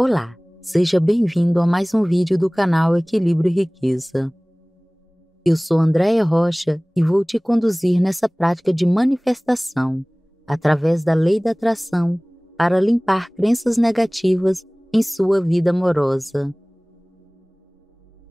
Olá, seja bem-vindo a mais um vídeo do canal Equilíbrio e Riqueza. Eu sou Andréia Rocha e vou te conduzir nessa prática de manifestação através da lei da atração para limpar crenças negativas em sua vida amorosa.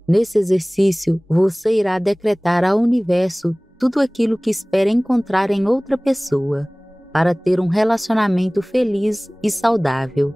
Nesse exercício, você irá decretar ao universo tudo aquilo que espera encontrar em outra pessoa para ter um relacionamento feliz e saudável,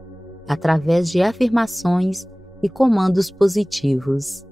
através de afirmações e comandos positivos.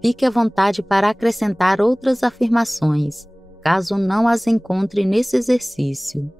Fique à vontade para acrescentar outras afirmações, caso não as encontre nesse exercício.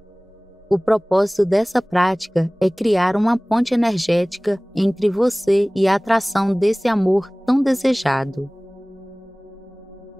O propósito dessa prática é criar uma ponte energética entre você e a atração desse amor tão desejado.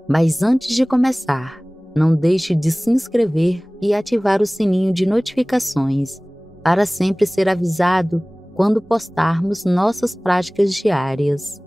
Mas antes de começar, não deixe de se inscrever e ativar o sininho de notificações para sempre ser avisado quando postarmos nossas práticas diárias.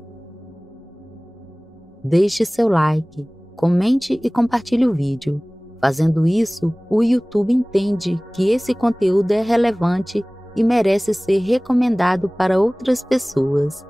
Deixe seu like, comente e compartilhe o vídeo. Fazendo isso, o YouTube entende que esse conteúdo é relevante e merece ser recomendado para outras pessoas.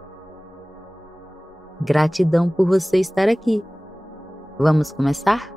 Gratidão por você estar aqui. Vamos começar?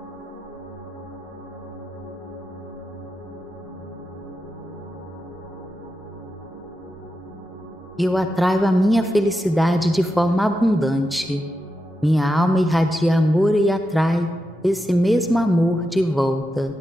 Eu atraio a minha felicidade de forma abundante. Minha alma irradia amor e atrai esse mesmo amor de volta.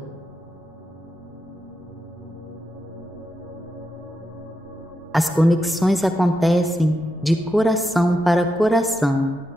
As conexões acontecem de coração para coração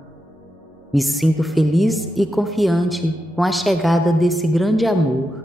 me sinto feliz e confiante com a chegada desse grande amor.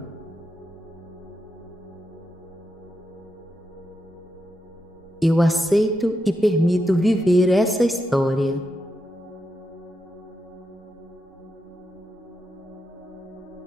Eu aceito e permito viver essa história.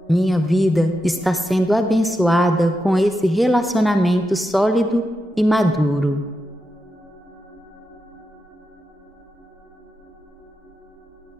Minha vida está sendo abençoada com esse relacionamento sólido e maduro.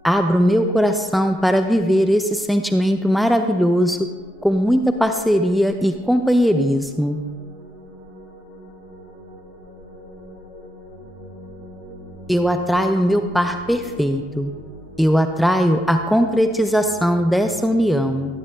Abro meu coração para viver esse sentimento maravilhoso com muita parceria e companheirismo. Eu atraio meu par perfeito. Eu atraio a concretização dessa união.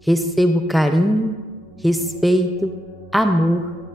Recebo carinho, respeito, amor,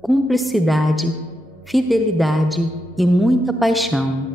cumplicidade fidelidade e muita paixão.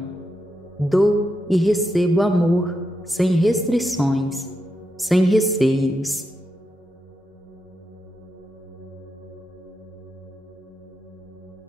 Dou e recebo amor sem restrições, sem receios.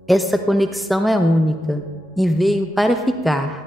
Essa conexão é única e veio para ficar.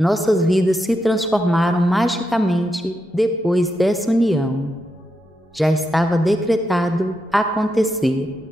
Nossas vidas se transformaram magicamente depois dessa união. Já estava decretado acontecer.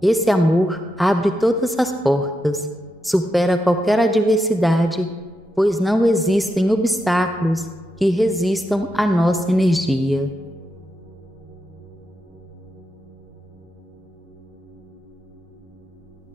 Esse amor abre todas as portas, supera qualquer adversidade, pois não existem obstáculos que resistam à nossa energia.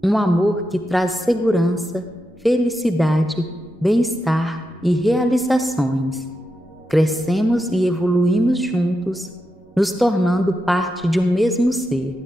Um amor que traz segurança, felicidade, bem-estar e realizações. Crescemos e evoluímos juntos, nos tornando parte de um mesmo ser.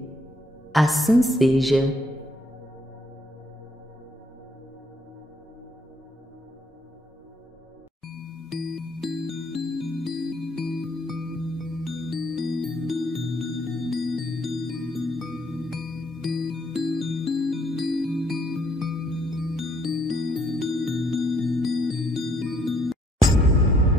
Assim seja.